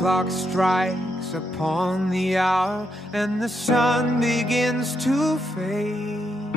clock strikes upon the hour and the sun begins to fade.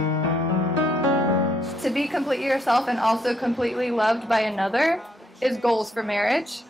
To be completely yourself and also completely loved by another is goals for marriage.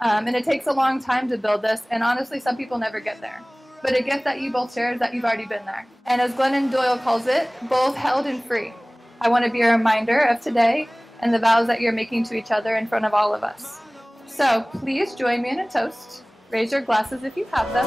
Um, and it takes a long time to build this, and honestly, some people never get there. But a gift that you both share is that you've already been there. And as Glennon Doyle calls it, both held and free. I want to be a reminder of today and the vows that you're making to each other in front of all of us. So please join me in a toast. Raise your glasses if you have them.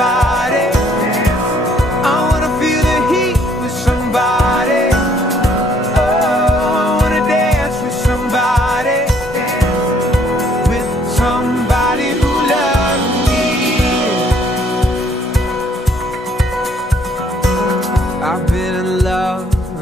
I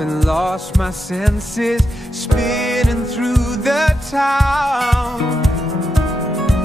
and lost my senses, spinning through the town.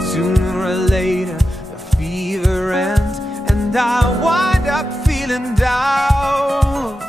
Sooner or later, the fever ends, and I wind up feeling down.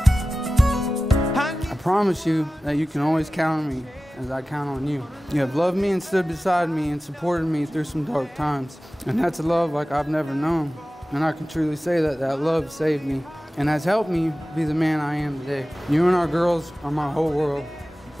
I I promise you that you can always count on me as I count on you. You have loved me and stood beside me and supported me through some dark times. And that's a love like I've never known. And I can truly say that that love saved me and has helped me be the man I am today. You and our girls are my whole world.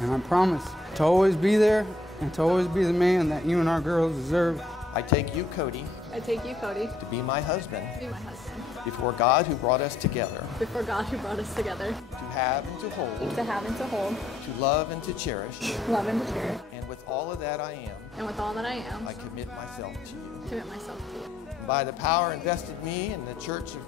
And I promise to always be there and to always be the man that you and our girls deserve. I take you, Cody, I take you, Cody, to be my husband to be my husband, before God who brought us together, before God who brought us together, to have and to hold, to have and to hold, to love and to cherish. love and to cherish. And with all of that I am, And with all that I am, I commit myself to you. commit myself to you. By the power invested me in the Church of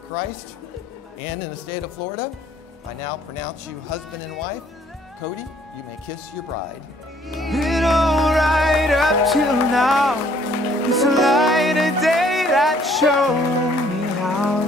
Christ and in the state of Florida, I now pronounce you husband and wife. Cody, you may kiss your bride. been alright up till now. It's a light of day that showed me how.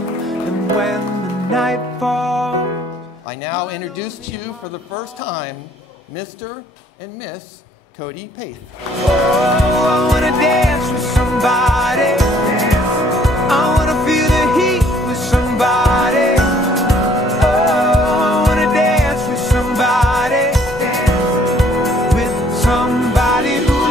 And when the night falls, I now introduce to you for the first time Mr. and Miss Cody Paith. oh,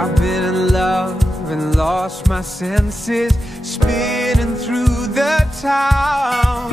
I've been in love and lost my senses, spinning through the town.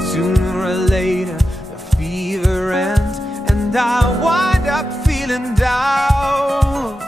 Sooner or later, the fever ends, and I wind up feeling down.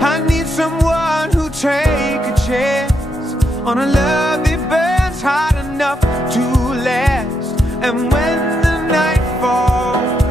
I need someone who take a chance on a love that burns hot enough to last. And when the night falls,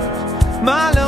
my lonely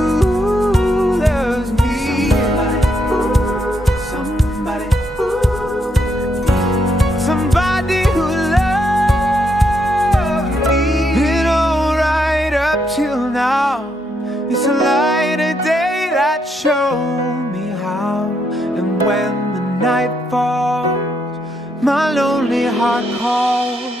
heart calls.